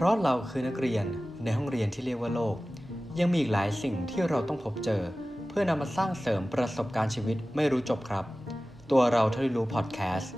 เพราะเราคือนักเรียนในห้องเรียนที่เรียกว่าโลก ยังมีอีกหลายสิ่งที่เราต้องพบเจอ เพื่อนำมาสร้างเสริมประสบการณ์ชีวิตไม่รู้จบครับ ตัวเราเท่าที่รู้พอดแคสต์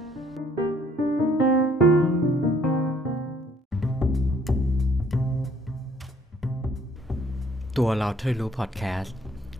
ตัวเราเท่าที่รู้พอดแคสต์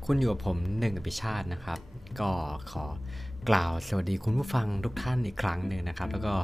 คุณอยู่กับผมหนึ่งอภิชาตินะครับ ก็ขอ กล่าวสวัสดีคุณผู้ฟังทุกท่านอีกครั้งหนึ่งนะครับ แล้วก็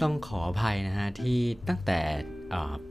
ต้องขออภัยนะฮะที่ตั้งแต่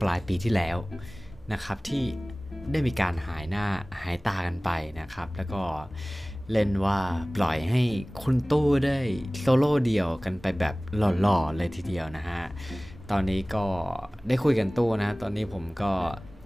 ปลายปีที่แล้วนะครับที่ได้มีการหายหน้าหายตากันไปนะครับ แล้วก็เล่นว่าปล่อยให้คุณตู้ได้โซโล่เดี่ยวกันไปแบบหล่อๆเลยทีเดียวนะฮะตอนนี้ก็ได้คุยกันตู้นะตอนนี้ผมก็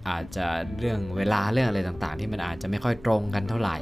อาจจะเรื่องเวลาเรื่องอะไรต่างๆ ที่มันอาจจะไม่ค่อยตรงกันเท่าไหร่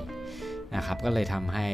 นะครับ ก็เลยทำให้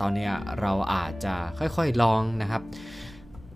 ตอนนี้เราอาจจะค่อยๆลองนะครับ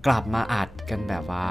กลับมาอัดกันแบบว่า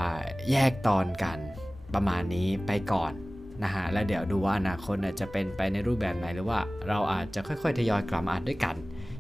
แยกตอนกันประมาณนี้ไปก่อนนะฮะแล้วเดี๋ยวดูว่าอนาคตจะเป็นไปในรูปแบบไหนหรือว่าเราอาจจะค่อยๆทยอยกลับมาอัดด้วยกัน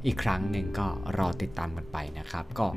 อีกครั้งหนึ่งก็รอติดตามกันไปนะครับ ก็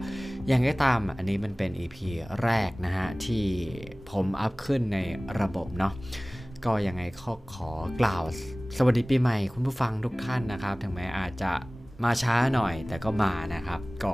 อยังไงก็ตามอันนี้มันเป็น EP แรกนะฮะที่ผมอัพขึ้นในระบบเนาะ ก็ยังไงขอขอกล่าว สวัสดีปีใหม่คุณผู้ฟังทุกท่านนะครับ ถึงแม้อาจจะมาช้าหน่อยแต่ก็มานะครับ ก็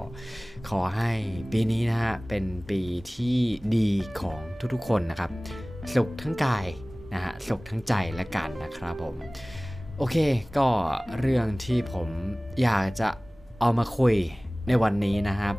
ขอให้ปีนี้นะฮะเป็นปีที่ดีของทุกๆคนนะครับ สุขทั้งกายนะฮะสุขทั้งใจและกันนะครับผม โอเคก็เรื่องที่ผมอยากจะเอามาคุยในวันนี้นะครับ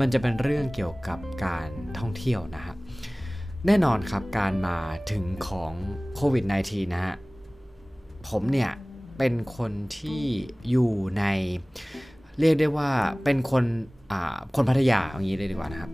มันจะเป็นเรื่องเกี่ยวกับการท่องเที่ยวนะครับ แน่นอนครับการมาถึงของโควิด -19 นะฮะผมเนี่ยเป็นคนที่อยู่ในเรียกได้ว่าเป็นคนอ่าคนพัทยาอย่างนี้เลยดีกว่านะครับ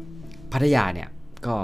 พัทยาเนี่ยก็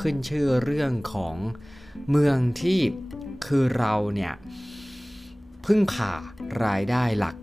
ขึ้นชื่อเรื่องของเมืองที่คือเราเนี่ยพึ่งพารายได้หลัก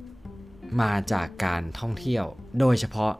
มาจากการท่องเที่ยว โดยเฉพาะ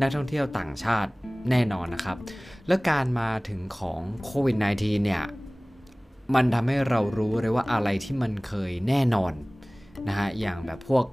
นักท่องเที่ยวต่างชาติแน่นอนนะครับ แล้วการมาถึงของโควิด -19 เนี่ย มันทำให้เรารู้เลยว่าอะไรที่มันเคยแน่นอนนะฮะ อย่างแบบพวก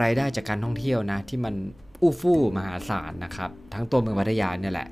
รายได้จากการท่องเที่ยวนะ ที่มันอู้ฟู่มหาศาลนะครับ ทั้งตัวเมืองพัทยาเนี่ยแหละ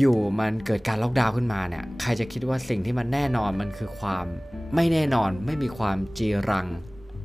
อยู่ๆมันเกิดการล็อกดาวน์ขึ้นมาเนี่ย ใครจะคิดว่าสิ่งที่มันแน่นอนมันคือความไม่แน่นอนไม่มีความจีรัง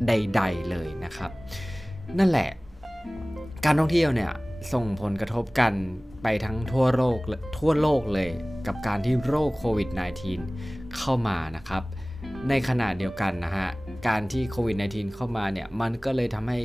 ใด ๆเลยนะครับ นั่นแหละ การท่องเที่ยวเนี่ย ส่งผลกระทบกันไปทั้งทั่วโลกทั่วโลกเลยกับการที่โรคโควิด -19 เข้ามานะครับ ในขณะเดียวกันนะฮะ การที่โควิด -19 เข้ามาเนี่ย มันก็เลยทำให้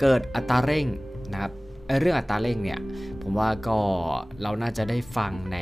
เกิดอัตราเร่งนะครับเรื่องอัตราเร่งเนี่ย ผมว่าก็เราน่าจะได้ฟังใน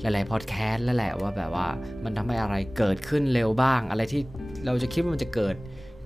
หลายๆพอดแคสต์แล้วแหละว่าแบบว่ามันทำให้อะไรเกิดขึ้นเร็วบ้าง อะไรที่เราจะคิดว่ามันจะเกิด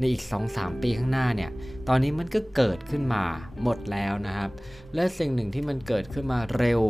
ในอีก 2-3 ปีข้างหน้าเนี่ย ตอนนี้มันก็เกิดขึ้นมาหมดแล้วนะครับ และสิ่งหนึ่งที่มันเกิดขึ้นมาเร็ว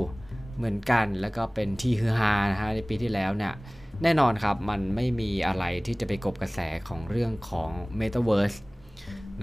เหมือนกัน แล้วก็เป็นที่ฮือฮานะฮะในปีที่แล้วเนี่ยแน่นอนครับ มันไม่มีอะไรที่จะไปกบกระแสของเรื่องของ Metaverse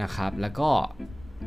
นะครับ แล้วก็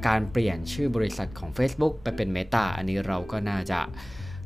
การเปลี่ยนชื่อบริษัทของ Facebook ไปเป็น Meta อันนี้เราก็น่าจะ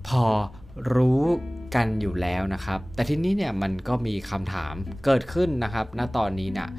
พอรู้กันอยู่แล้วนะครับ แต่ทีนี้เนี่ยมันก็มีคำถามเกิดขึ้นนะครับ ณ ตอนนี้เนี่ย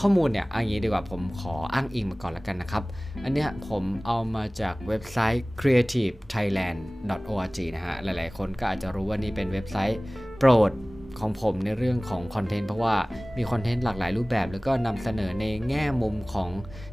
ข้อมูลเนี่ยอันนี้ดีกว่าผมขออ้างอิงมาก่อนแล้วกันนะครับ อันเนี้ยผมเอามาจากเว็บไซต์ creativethailand.org นะฮะ หลายๆ คนก็อาจจะรู้ว่านี่เป็นเว็บไซต์โปรดของผมในเรื่องของคอนเทนต์เพราะว่ามีคอนเทนต์หลากหลายรูปแบบ แล้วก็นำเสนอในแง่มุมของ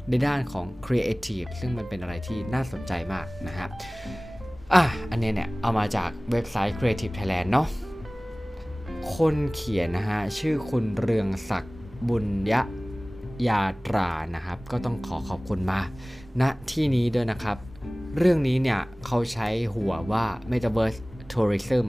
ในด้านของ Creative ซึ่งมันเป็นอะไรที่น่าสนใจมากนะครับอะอันนี้เนี่ยเอามาจากเว็บไซต์ Creative Thailand เนาะคนเขียนนะฮะชื่อคุณเรืองศักดิ์บุญยะ ยาตรานะครับ ก็ต้องขอขอบคุณมาณนะที่นี้ด้วยนะครับ เรื่องนี้เนี่ยเขาใช้หัวว่า Metaverse Tourism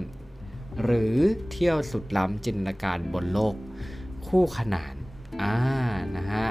หรือเที่ยวสุดล้ำจินตนาการบนโลก คู่ขนานอ่านะฮะ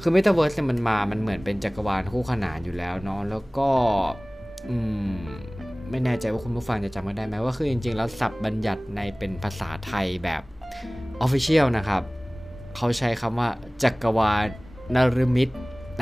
คือ Metaverse เนี่ยมันมา มันเหมือนเป็นจักรวาลคู่ขนานอยู่แล้วเนาะ แล้วก็ อืม ไม่แน่ใจว่าคุณผู้ฟังจะจำกันได้ไหมว่าคือจริงๆ แล้วศัพท์บัญญัติในเป็นภาษาไทยแบบ Official นะครับ เขาใช้คำว่าจักรวาลนรมิต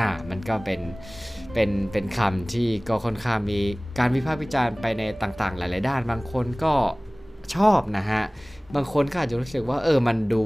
อ่ามันก็เป็นเป็นเป็นคำที่ก็ค่อนข้างมีการวิพากษ์วิจารณ์ไปในต่างๆ หลาย ๆ ด้าน บางคนก็ชอบนะฮะ บางคนก็อาจจะรู้สึกว่าเออมันดู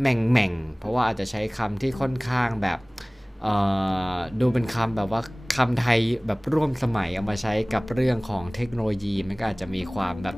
แม่งแม่งเพราะว่าอาจจะใช้คำที่ค่อนข้างแบบเอ่อดูเป็นคำแบบว่าคำไทยแบบร่วมสมัยเอามาใช้กับเรื่องของเทคโนโลยี มันก็อาจจะมีความแบบ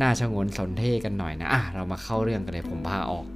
น่าชงนสนเท่กันหน่อยนะอะเรามาเข้าเรื่องกันเลยผมพาออก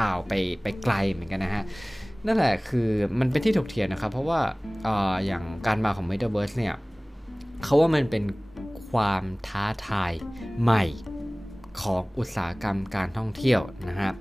อ่าวไปไปไกลเหมือนกันนะฮะนั่นแหละคือมันเป็นที่ถกเถียงนะครับ เพราะว่าออย่างการมาของ Metaverse เนี่ยเขาว่ามันเป็นความท้าทายใหม่ของอุตสาหกรรมการท่องเที่ยวนะฮะ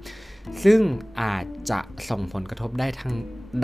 ซึ่งอาจจะส่งผลกระทบได้ทั้ง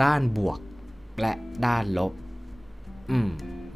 ด้านบวกและด้านลบ อืม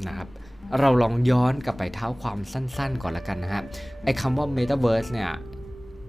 นะครับ เราลองย้อนกลับไปเท้าความสั้นๆก่อนละกันนะฮะไอ้คำว่า Metaverse เนี่ย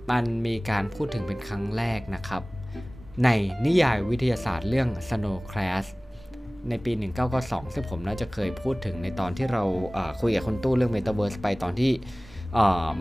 มันมีการพูดถึงเป็นครั้งแรกนะครับ ในนิยายวิทยาศาสตร์เรื่อง Snow Crash ในปี 1992 ซึ่งผมน่าจะเคยพูดถึงในตอนที่เราคุยกับคนตู้เรื่อง Metaverse ไปตอนที่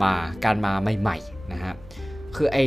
มาการมาใหม่ๆนะฮะคือไอ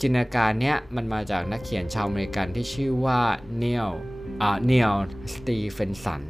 จินตนาการเนี้ยมันมาจากนักเขียนชาวอเมริกันที่ชื่อว่า Neal Neal Stephenson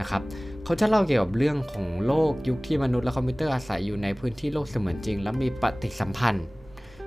นะครับ เขาจะเล่าเกี่ยวกับเรื่องของโลกยุคที่มนุษย์และคอมพิวเตอร์อาศัยอยู่ในพื้นที่โลกเสมือนจริง และมีปฏิสัมพันธ์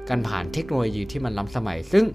กันผ่านเทคโนโลยีที่มันล้ำสมัย ซึ่ง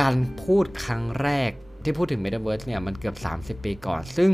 การพูดครั้งแรกที่พูดถึง Metaverse เนี่ยมันเกือบ 30 ปีก่อน ซึ่ง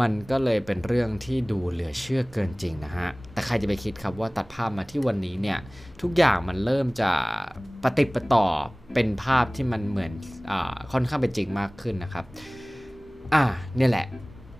มันก็เลยเป็นเรื่องที่ดูเหลือเชื่อเกินจริงนะฮะ แต่ใครจะไปคิดครับว่าตัดภาพมาที่วันนี้เนี่ย ทุกอย่างมันเริ่มจะปฏิปต่อเป็นภาพที่มันเหมือนอค่อนข้างเป็นจริงมากขึ้นนะครับ อ่าเนี่ยแหละ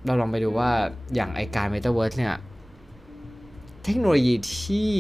เราลองไปดูว่าอย่างไอการ Metaverse เนี่ย เทคโนโลยีที่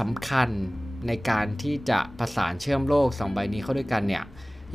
สำคัญในการที่จะประสานเชื่อมโลก 2 ใบนี้เข้าด้วยกันเนี่ย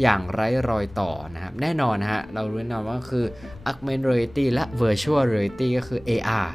อย่างไร้รอยต่อนะครับ แน่นอนนะฮะ เรารู้แน่นอนว่าคือ augmented reality และ virtual reality ก็คือ AR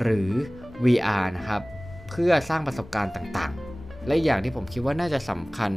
หรือ VR นะครับ เพื่อสร้างประสบการณ์ต่างๆ และอย่างที่ผมคิดว่าน่าจะสำคัญ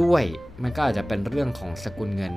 ด้วยมันก็อาจจะเป็นเรื่องของสกุลเงิน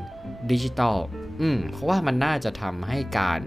ดิจิตอลอืมเพราะว่ามันน่าจะทำให้การ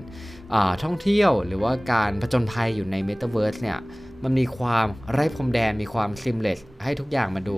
ท่องเที่ยวหรือว่าการผจญภัยอยู่ใน Metaverse เนี่ยมันมีความไร้พรมแดนมีความซิมเลสให้ทุกอย่างมาดู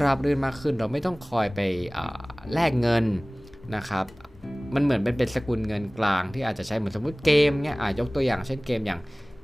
ราบรื่นมากขึ้น เราไม่ต้องคอยไปแลกเงินนะครับ มันเหมือนเป็นเป็นสกุลเงินกลางที่อาจจะใช้เหมือนสมมติเกมเนี่ยยกตัวอย่างเช่นเกมอย่าง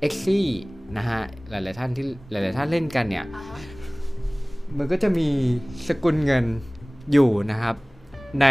e x i นะฮะหลายๆท่านที่หลาย ๆ ท่านเล่นกันเนี่ย มันก็จะมีสกุลเงินอยู่นะครับ ใน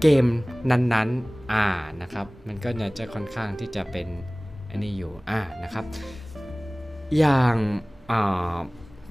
เกมนั้นๆอ่านะครับ มันก็จะค่อนข้างที่จะเป็นอันนี้อยู่อ่านะครับ อย่าง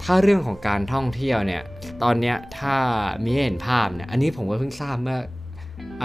ถ้าเรื่องของการท่องเที่ยวเนี่ย ตอนเนี้ยถ้ามีเห็นภาพเนี่ย อันนี้ผมก็เพิ่งทราบเมื่อ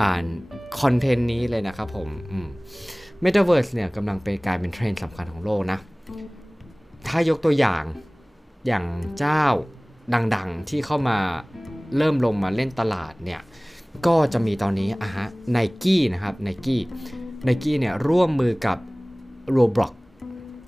อ่าน content นี้เลยนะครับผมเมตาเวิร์สเนี่ยกำลังเป็นกลายเป็นเทรนด์สำคัญของโลกนะ ถ้ายกตัวอย่างอย่างเจ้า ดังๆ ที่เข้ามาเริ่มลงมาเล่นตลาดเนี่ยก็จะมีตอนนี้อะฮะไนกี้นะครับไนกี้ไนกี้เนี่ยร่วมมือกับ Roblox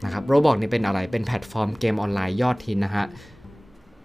นะครับ Roblox นี่เป็นอะไรเป็นแพลตฟอร์มเกมออนไลน์ยอดฮิตนะฮะ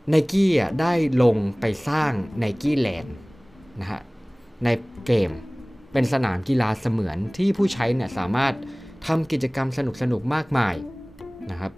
ไนกี้อะได้ลงไปสร้าง Nikeland นะฮะในเกมเป็นสนามกีฬาเสมือนที่ผู้ใช้เนี่ยสามารถทำกิจกรรมสนุกสนุกมากมายนะครับ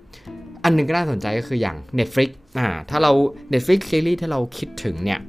นนึงก็น่าสนใจก็คืออย่าง Netflix อ่าถ้าเรา Netflix ซีรีส์ที่เราคิดถึงเนี่ย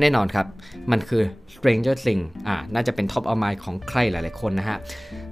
แน่นอนครับ มันคือ Stranger Things อ่าน่าจะเป็น top of mind ของใครหลายๆคนนะฮะ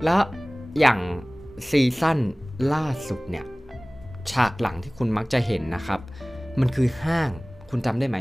แล้วอย่างซีซั่นล่าสุดเนี่ย ฉากหลังที่คุณมักจะเห็นนะครับ มันคือห้างคุณจำได้ไหม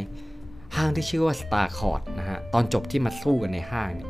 ห้างที่ชื่อว่า Star c o r d นะฮะ ตอนจบที่มาสู้กันในห้างเนี่ย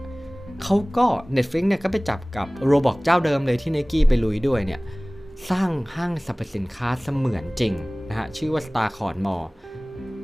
เขาก็ Netflix เนี่ยก็ไปจับกับ Roblox เจ้าเดิมเลยที่ n นกี้ไปลุยด้วยเนี่ย สร้างห้างสรรพสินค้าเสมือนจริงนะฮะชื่อว่า Star c o r d Mall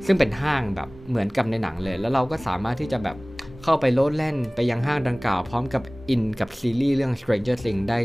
ซึ่งเป็นห้างแบบเหมือนกับในหนังเลย แล้วเราก็สามารถที่จะแบบเข้าไปโลดแล่นไปยังห้างดังกล่าว พร้อมกับอินกับซีรีส์เรื่อง Stranger Things ได้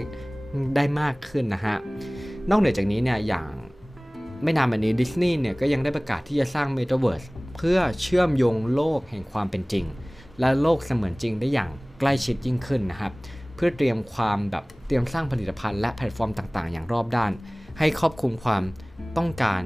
ได้มากขึ้นนะฮะ นอกเหนือจากนี้เนี่ยอย่างไม่นานมานี้ดิสนีย์เนี่ยก็ยังได้ประกาศที่จะสร้างเมตาเวิร์สเพื่อเชื่อมโยงโลกแห่งความเป็นจริง และโลกเสมือนจริงได้อย่างใกล้ชิดยิ่งขึ้นนะครับ พื่อเตรียมความแบบเตรียมสร้างผลิตภัณฑ์และแพลตฟอร์มต่างๆ อย่างรอบด้าน ให้ครอบคลุมความต้องการ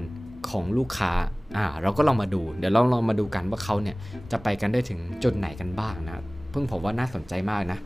ของลูกค้าอ่าเราก็ลองมาดู เดี๋ยวเราลองมาดูกันว่าเขาเนี่ยจะไปกันได้ถึงจุดไหนกันบ้างนะเพิ่งผมว่าน่าสนใจมากนะ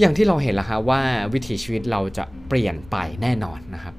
อย่างที่เราเห็นแล้วครับว่าวิถีชีวิตเราจะเปลี่ยนไปแน่นอนนะครับ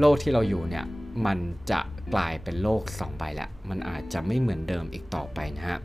โลกที่เราอยู่เนี่ยมันจะกลายเป็นโลก2ใบแล้วมันอาจจะไม่เหมือนเดิมอีกต่อไปนะฮะ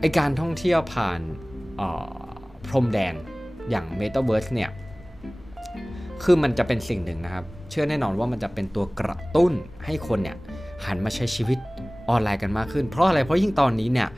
ไอการท่องเที่ยวผ่านพรมแดน อย่าง Metaverse เนี่ย คือมันจะเป็นสิ่งหนึ่งนะครับ เชื่อแน่นอนว่ามันจะเป็นตัวกระตุ้นให้คนเนี่ยหันมาใช้ชีวิตออนไลน์กันมากขึ้น เพราะอะไร เพราะยิ่งตอนนี้เนี่ย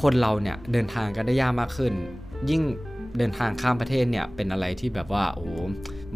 คนเราเนี่ยเดินทางกันได้ยากมากขึ้น ยิ่งเดินทางข้ามประเทศเนี่ย เป็นอะไรที่แบบว่า โอ้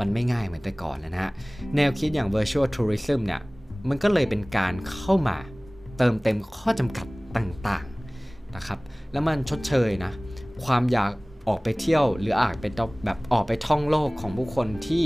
มันไม่ง่ายเหมือนแต่ก่อนแล้วนะฮะ แนวคิดอย่าง virtual tourism เนี่ย มันก็เลยเป็นการเข้ามาเติมเต็มข้อจำกัดต่างๆนะครับ แล้วมันชดเชยนะ ความอยาก ออกไปเที่ยว หรืออาจเป็นแบบออกไปท่องโลกของผู้คนที่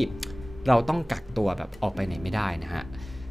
เราต้องกักตัวแบบออกไปไหนไม่ได้นะฮะ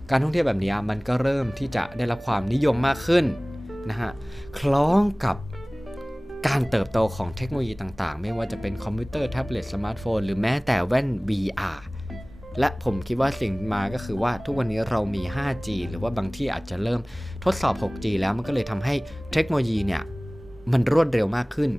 การท่องเที่ยวแบบนี้มันก็เริ่มที่จะได้รับความนิยมมากขึ้นนะฮะคล้องกับการเติบโตของเทคโนโลยีต่างๆ ไม่ว่าจะเป็นคอมพิวเตอร์แท็บเล็ตสมาร์ทโฟน หรือแม้แต่แว่น VR และผมคิดว่าสิ่งมาก็คือว่าทุกวันนี้เรามี 5G หรือว่าบางที่อาจจะเริ่มทดสอบ 6G แล้วมันก็เลยทำให้เทคโนโลยีเนี่ยมันรวดเร็วมากขึ้น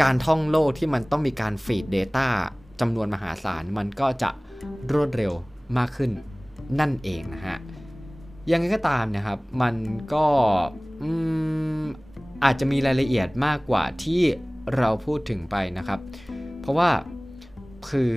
การท่องโลกที่มันต้องมีการฟีด Data จำนวนมหาศาลมันก็จะรวดเร็วมากขึ้นนั่นเองนะฮะ ยังไงก็ตามนะครับ มันก็อาจจะมีรายละเอียดมากกว่าที่เราพูดถึงไปนะครับ เพราะว่าคือ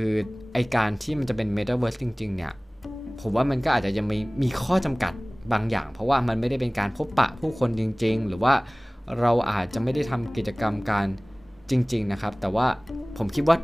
ไอการที่มันจะเป็น Metaverse จริง ๆ เนี่ย ผมว่ามันก็อาจจะยังมีมีข้อจำกัดบางอย่าง เพราะว่ามันไม่ได้เป็นการพบปะผู้คนจริง ๆ หรือว่าเราอาจจะไม่ได้ทำกิจกรรมการ จริง ๆ นะครับ แต่ว่าผมคิดว่า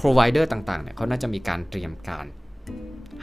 provider ต่างๆเนี่ยเขาน่าจะมีการเตรียมการ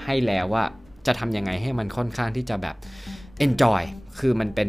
ให้แล้วว่าจะทำยังไงให้มันค่อนข้างที่จะแบบ enjoy คือมันเป็น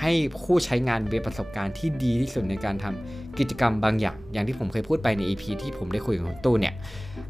ให้ผู้ใช้งานมีประสบการณ์ที่ดีที่สุดในการทำกิจกรรมบางอย่าง อย่างที่ผมเคยพูดไปใน EP ที่ผมได้คุยกับคุณตู้เนี่ย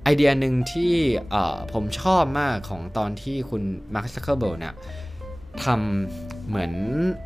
ไอเดียหนึ่งที่ผมชอบมากของตอนที่คุณ Mark Zuckerberg เนี่ยทำเหมือน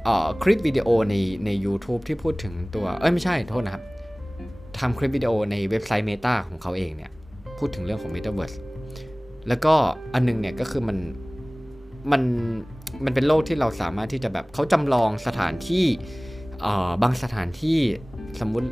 อคลิปวิดีโอในใน u t u b e ที่พูดถึงตัว เอ้ยไม่ใช่โทษนะครับ ทำคลิปวิดีโอในเว็บไซต์ Meta ของเขาเองเนี่ย พูดถึงเรื่องของ Metaverse แล้วก็อันนึงเนี่ยก็คือมันมันมันเป็นโลกที่เราสามารถที่จะแบบเขาจำลองสถานที่บางสถานที่สมมุติ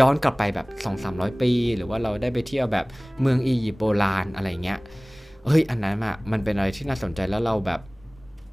ย้อนกลับไปแบบ 2-300 ปี หรือว่าเราได้ไปเที่ยวแบบเมืองอียิปต์โบราณอะไรเงี้ยเฮ้ยอันนั้นอะมันเป็นอะไรที่น่าสนใจแล้วเราแบบ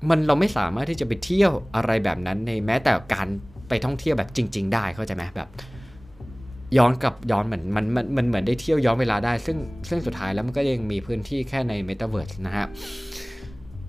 มันเราไม่สามารถที่จะไปเที่ยวอะไรแบบนั้นในแม้แต่การไปท่องเที่ยวแบบจริง ๆ ได้เข้าใจไหมแบบ ย้อนกับย้อนเหมือนมันมันมันเหมือนได้เที่ยวย้อนเวลาได้ ซึ่งซึ่งสุดท้ายแล้วมันก็ยังมีพื้นที่แค่ในเมตาเวิร์สนะฮะ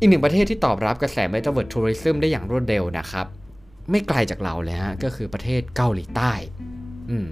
อีกหนึ่งประเทศที่ตอบรับกระแส Metaverse Tourism ได้อย่างรวดเร็วนะครับ ไม่ไกลจากเราเลยฮะก็คือประเทศเกาหลีใต้อืม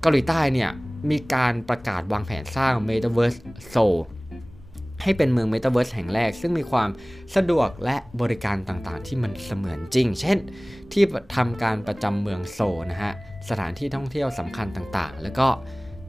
เกาหลีใต้เนี่ยมีการประกาศวางแผนสร้างเมตาเวิร์สโซลให้เป็นเมืองเมตาเวิร์สแห่งแรก ซึ่งมีความสะดวกและบริการต่างๆ ที่มันเสมือนจริง เช่น ที่ทำการประจำเมืองโซลนะฮะ สถานที่ท่องเที่ยวสำคัญต่างๆ แล้วก็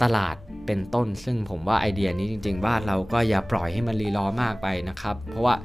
ตลาดเป็นต้น ซึ่งผมว่าไอเดียนี้จริง ๆ บ้านเราก็อย่าปล่อยให้มันรีรอมากไปนะครับ เพราะว่า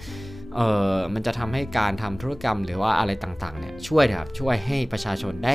เออมันจะทำให้การทำธุรกรรมหรือว่าอะไรต่างๆเนี่ยช่วยครับช่วยให้ประชาชนได้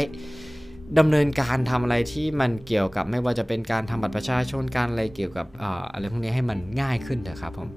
ดำเนินการทำอะไรที่มันเกี่ยวกับไม่ว่าจะเป็นการทำบัตรประชาชนการอะไรเกี่ยวกับอะไรพวกนี้ให้มันง่ายขึ้นเถอะครับผม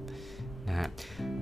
นะฮะ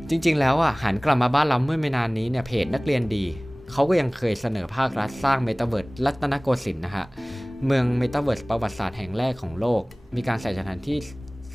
จริงๆแล้วอะหันกลับมาบ้านเราเมื่อไม่นานนี้เนี่ยเพจนักเรียนดี เขาก็ยังเคยเสนอภาครัฐสร้างเมตาเวิร์สรัตนโกสินทร์นะฮะ เมืองเมตาเวิร์สประวัติศาสตร์แห่งแรกของโลก มีการใส่สถานที่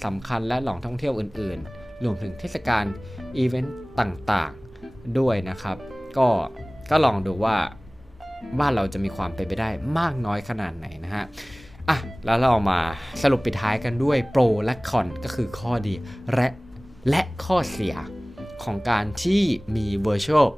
สำคัญและหล่องท่องเที่ยวอื่นๆ รวมถึงเทศกาลอีเวนต์ต่างๆ ด้วยนะครับ ก็ก็ลองดูว่าบ้านเราจะมีความเป็นไปได้มากน้อยขนาดไหนนะฮะอะแล้วเรามาสรุปปิดท้ายกันด้วยโปรและคอนก็คือข้อดีและและข้อเสียของการที่มี virtual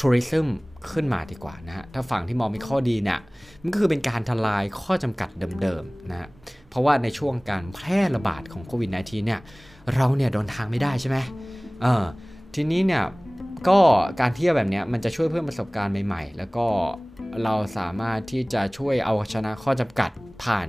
tourism ขึ้นมาดีกว่านะฮะ ถ้าฝั่งที่มองมีข้อดีเนี่ย มันก็คือเป็นการทลายข้อจำกัดเดิมๆนะฮะ เพราะว่าในช่วงการแพร่ระบาดของโควิด -19 เนี่ย เราเนี่ยเดินทางไม่ได้ใช่ไหมเออทีนี้เนี่ยก็การเที่ยวแบบนี้มันจะช่วยเพิ่มประสบการณ์ใหม่ๆ แล้วก็เราสามารถที่จะช่วยเอาชนะข้อจำกัดผ่าน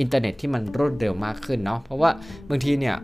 อินเทอร์เน็ตที่มันรวดเร็วมากขึ้นเนาะ เพราะว่าบางทีเนี่ย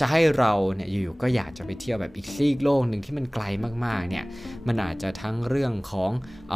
จะให้เราเนี่ยอยู่ๆก็อยากจะไปเที่ยวแบบอีกซีกโลกหนึ่งที่มันไกลมากๆเนี่ยมันอาจจะทั้งเรื่องของอ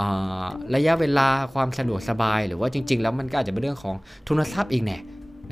ระยะเวลาความสะดวกสบาย หรือว่าจริง ๆ แล้วมันก็อาจจะเป็นเรื่องของทุนทรัพย์อีกแน่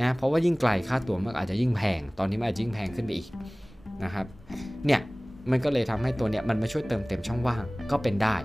นะเพราะว่ายิ่งไกลค่าตั๋วมันอาจจะยิ่งแพง ตอนนี้มันอาจจะยิ่งแพงขึ้นไปอีกนะครับเนี่ยมันก็เลยทำให้ตัวเนี้ยมันมาช่วยเติมเต็มช่องว่างก็เป็นได้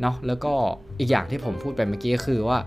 เนาะแล้วก็อีกอย่างที่ผมพูดไปเมื่อกี้ก็คือว่า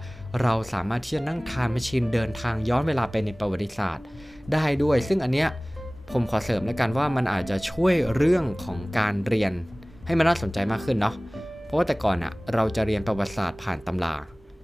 เราสามารถที่จะนั่งทานมชชีนเดินทางย้อนเวลาไปในประวัติศาสตร์ ได้ด้วย ซึ่งอันเนี้ย ผมขอเสริมแล้วกันว่ามันอาจจะช่วยเรื่องของการเรียน ให้มันน่าสนใจมากขึ้นเนาะ เพราะว่าแต่ก่อนอะเราจะเรียนประวัติศาสตร์ผ่านตำรา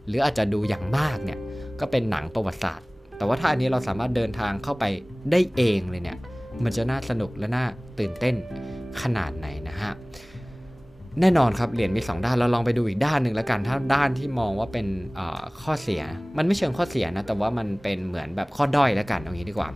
หรืออาจจะดูอย่างมากเนี่ยก็เป็นหนังประวัติศาสตร์ แต่ว่าถ้าอันนี้เราสามารถเดินทางเข้าไปได้เองเลยเนี่ย มันจะน่าสนุกและน่าตื่นเต้นขนาดไหนนะฮะ แน่นอนครับเหรียญมี 2 ด้านเราลองไปดูอีกด้านหนึ่งแล้วกัน ถ้าด้านที่มองว่าเป็นข้อเสีย มันไม่เชิงข้อเสียนะ แต่ว่ามันเป็นเหมือนแบบข้อด้อยแล้วกันอย่างนี้ดีกว่า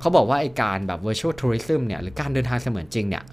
เขาบอกว่าไอการแบบ virtual tourism เนี่ยหรือการเดินทางเสมือนจริงเนี่ย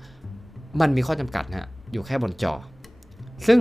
มันมีข้อจำกัดนะอยู่แค่บนจอ ซึ่ง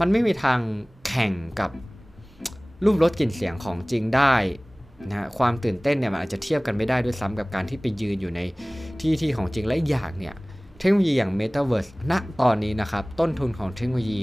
มันไม่มีทางแข่งกับรูปรสกลิ่นเสียงของจริงได้นะความตื่นเต้นเนี่ยมันอาจจะเทียบกันไม่ได้ด้วยซ้ำกับการที่ไปยืนอยู่ในที่ที่ของจริงและอย่างเนี่ยเทคโนโลยีอย่าง Metaverse ณตอนนี้นะครับ ต้นทุนของเทคโนโลยี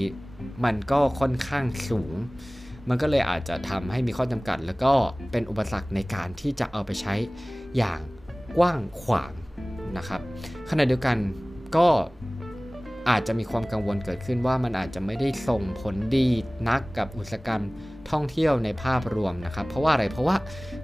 มันก็ค่อนข้างสูง มันก็เลยอาจจะทำให้มีข้อจำกัด แล้วก็เป็นอุปสรรคในการที่จะเอาไปใช้อย่างกว้างขวางนะครับขณะเดียวกันก็อาจจะมีความกังวลเกิดขึ้นว่ามันอาจจะไม่ได้ส่งผลดีนักกับอุตสาหกรรมท่องเที่ยวในภาพรวมนะครับ เพราะว่าอะไรเพราะว่า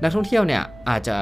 นักท่องเที่ยวเนี่ยอาจจะ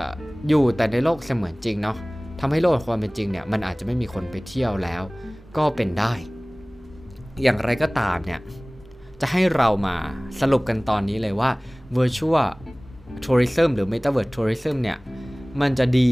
อยู่แต่ในโลกเสมือนจริงเนาะทำให้โลกความเป็นจริงเนี่ยมันอาจจะไม่มีคนไปเที่ยวแล้ว ก็เป็นได้ อย่างไรก็ตามเนี่ย จะให้เรามาสรุปกันตอนนี้เลยว่า virtual tourism หรือ metaverse tourism เนี่ยมันจะดี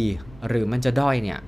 หรือมันจะด้อยเนี่ย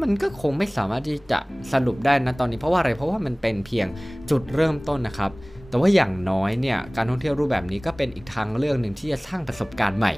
มันก็คงไม่สามารถที่จะสรุปได้นะตอนนี้เพราะว่าอะไรเพราะว่ามันเป็นเพียงจุดเริ่มต้นนะครับ แต่ว่าอย่างน้อยเนี่ยการท่องเที่ยวรูปแบบนี้ก็เป็นอีกทางเลือกหนึ่งที่จะสร้างประสบการณ์ใหม่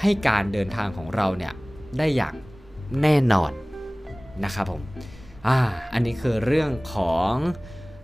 ให้การเดินทางของเราเนี่ยได้อย่างแน่นอนนะครับผมอ่าอันนี้คือเรื่องของ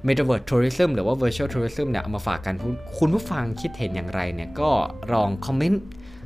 Metaverse Tourism หรือว่า Virtual Tourism เนี่ยเอามาฝากกันคุณผู้ฟังคิดเห็นอย่างไรเนี่ยก็ลองคอมเมนต์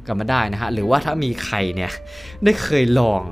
กันมาได้นะฮะ หรือว่าถ้ามีใครเนี่ยได้เคยลอง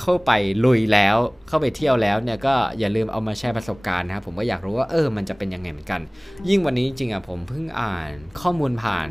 เข้าไปลุยแล้วเข้าไปเที่ยวแล้วเนี่ยก็อย่าลืมเอามาแชร์ประสบการณ์นะครับผมก็อยากรู้ว่าเออมันจะเป็นยังไงเหมือนกัน ยิ่งวันนี้จริงอะผมเพิ่งอ่านข้อมูลผ่าน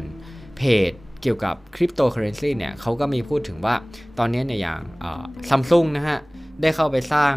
เพจเกี่ยวกับคริปโตเคอเรนซีเนี่ยเขาก็มีพูดถึงว่าตอนนี้เนี่ยอย่างซัมซุงนะฮะได้เข้าไปสร้าง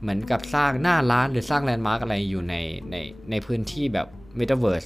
เหมือนกับสร้างหน้าร้านหรือสร้างแลนด์มาร์กอะไรอยู่ในในในพื้นที่แบบเมตาเวิร์ส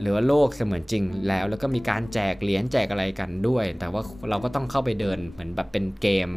หรือว่าโลกเสมือนจริงแล้ว แล้วก็มีการแจกเหรียญแจกอะไรกันด้วย แต่ว่าเราก็ต้องเข้าไปเดินเหมือนแบบเป็นเกม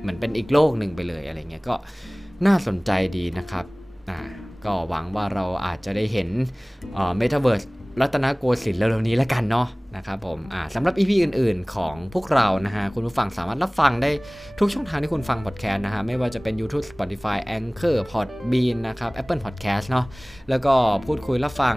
เหมือนเป็นอีกโลกหนึ่งไปเลยอะไรเงี้ยก็น่าสนใจดีนะครับอ่าก็หวังว่าเราอาจจะได้เห็นเมตาเวิร์สรัตนโกสินทร์เร็วๆนี้แล้วกันเนาะ นะครับผมอ่าสำหรับ EP อื่น ๆ ของพวกเรานะฮะคุณผู้ฟังสามารถรับฟังได้ทุกช่องทางที่คุณฟังพอดแคสต์นะฮะไม่ว่าจะเป็น YouTube Spotify Anchor Podbean นะครับ Apple Podcast เนาะแล้วก็พูดคุยรับฟัง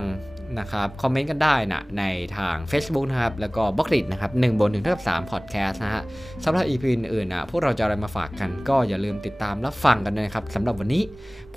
นะครับคอมเมนต์กันได้นะในทาง Facebook นะครับ แล้วก็บล็อกดิทนะครับ1บน1เท่ากับ3 podcast นะฮะสำหรับ EP อื่นๆนะพวกเราจะอะไรมาฝากกันก็อย่าลืมติดตามรับฟังกันนะครับสำหรับวันนี้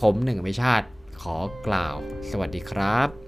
ผมหนึ่งพิชาติขอกล่าว สวัสดีครับ